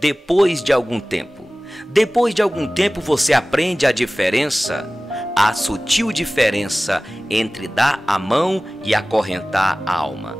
depois de algum tempo. Depois de algum tempo você aprende a diferença, a sutil diferença entre dar a mão e acorrentar a alma.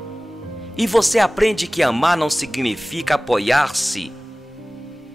E você aprende que amar não significa apoiar-se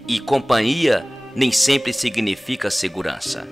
e companhia nem sempre significa segurança.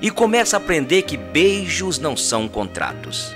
E começa a aprender que beijos não são contratos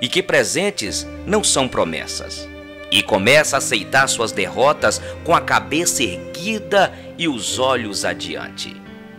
e que presentes não são promessas. E começa a aceitar suas derrotas com a cabeça erguida e os olhos adiante,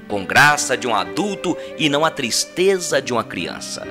com graça de um adulto e não a tristeza de uma criança.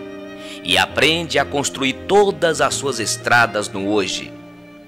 E aprende a construir todas as suas estradas no hoje,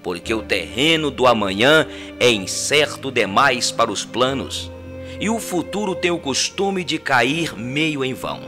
porque o terreno do amanhã é incerto demais para os planos, e o futuro tem o costume de cair meio em vão.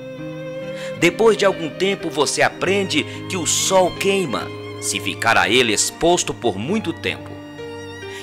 Depois de algum tempo você aprende que o sol queima se ficar a ele exposto por muito tempo.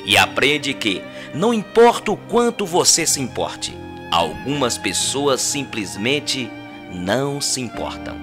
E aprende que, não importa o quanto você se importe, algumas pessoas simplesmente não se importam.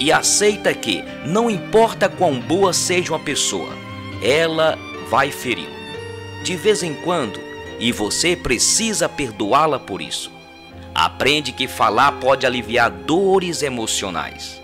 E aceita que, não importa quão boa seja uma pessoa, ela vai feri-lo. De vez em quando, e você precisa perdoá-la por isso. Aprende que falar pode aliviar dores emocionais.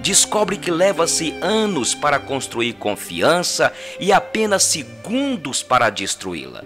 Descobre que leva-se anos para construir confiança e apenas segundos para destruí-la.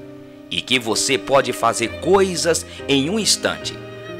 E que você pode fazer coisas em um instante,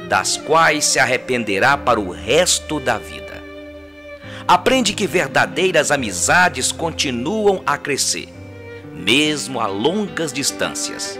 das quais se arrependerá para o resto da vida. Aprende que verdadeiras amizades continuam a crescer, mesmo a longas distâncias.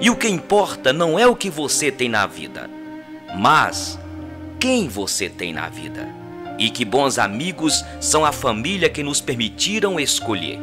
E o que importa não é o que você tem na vida, mas quem você tem na vida. E que bons amigos são a família que nos permitiram escolher.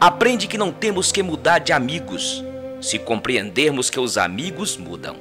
Aprende que não temos que mudar de amigos, se compreendermos que os amigos mudam.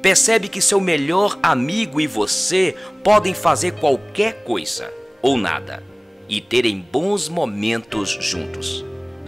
Percebe que seu melhor amigo e você podem fazer qualquer coisa ou nada e terem bons momentos juntos.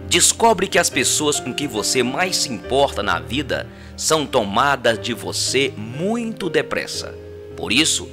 Descobre que as pessoas com quem você mais se importa na vida são tomadas de você muito depressa. Por isso,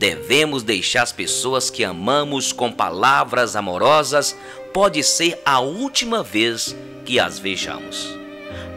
devemos deixar as pessoas que amamos com palavras amorosas, pode ser a última vez que as vejamos.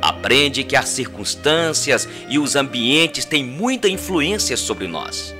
Aprende que as circunstâncias e os ambientes têm muita influência sobre nós,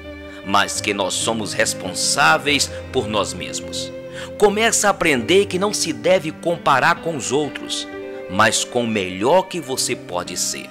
mas que nós somos responsáveis por nós mesmos começa a aprender que não se deve comparar com os outros, mas com o melhor que você pode ser.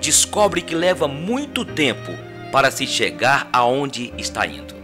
Descobre que leva muito tempo para se chegar aonde está indo,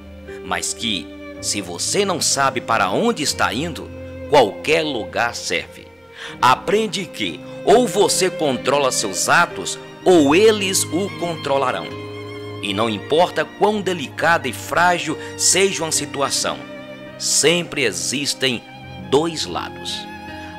mas que, se você não sabe para onde está indo, qualquer lugar serve. Aprende que ou você controla seus atos ou eles o controlarão. E não importa quão delicada e frágil seja uma situação, sempre existem dois lados.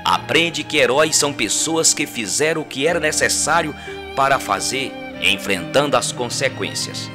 Aprende que heróis são pessoas que fizeram o que era necessário para fazer, enfrentando as consequências.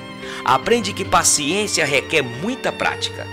Aprende que paciência requer muita prática.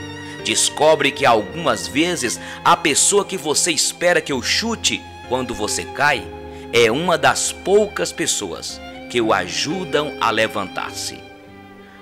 Descobre que algumas vezes a pessoa que você espera que o chute quando você cai é uma das poucas pessoas que o ajudam a levantar-se.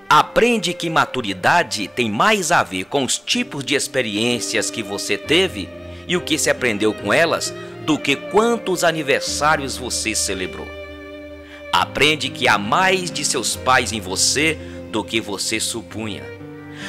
Aprende que maturidade tem mais a ver com os tipos de experiências que você teve e o que se aprendeu com elas do que quantos aniversários você celebrou. Aprende que há mais de seus pais em você do que você supunha.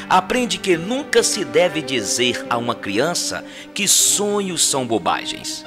Aprende que nunca se deve dizer a uma criança que sonhos são bobagens.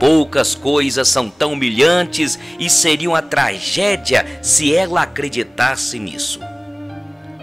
Poucas coisas são tão humilhantes e seriam a tragédia se ela acreditasse nisso.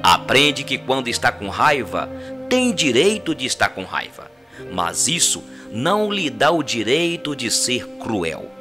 Aprende que quando está com raiva, tem direito de estar com raiva, mas isso não lhe dá o direito de ser cruel.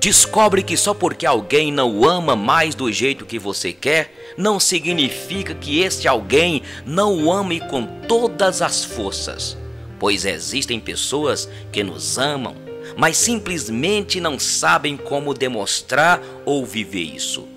Descobre que só porque alguém não o ama mais do jeito que você quer, não significa que este alguém não o ame com todas as forças. Pois existem pessoas que nos amam, mas simplesmente não sabem como demonstrar ou viver isso.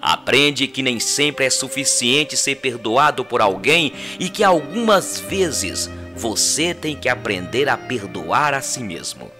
Aprende que nem sempre é suficiente ser perdoado por alguém e que algumas vezes você tem que aprender a perdoar a si mesmo.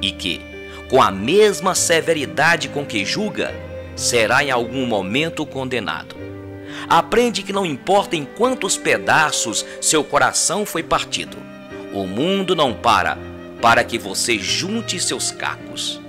E que, com a mesma severidade com que julga, será em algum momento condenado. Aprende que não importa em quantos pedaços seu coração foi partido, o mundo não para para que você junte seus cacos.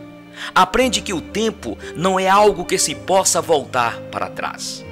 Aprende que o tempo não é algo que se possa voltar para trás.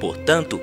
Portanto,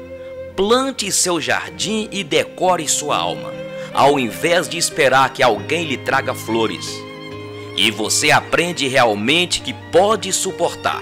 plante seu jardim e decore sua alma, ao invés de esperar que alguém lhe traga flores. E você aprende realmente que pode suportar,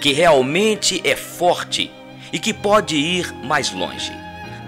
que realmente é forte e que pode ir mais longe,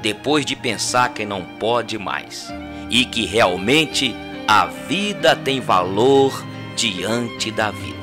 depois de pensar que não pode mais, e que realmente a vida tem valor diante da vida.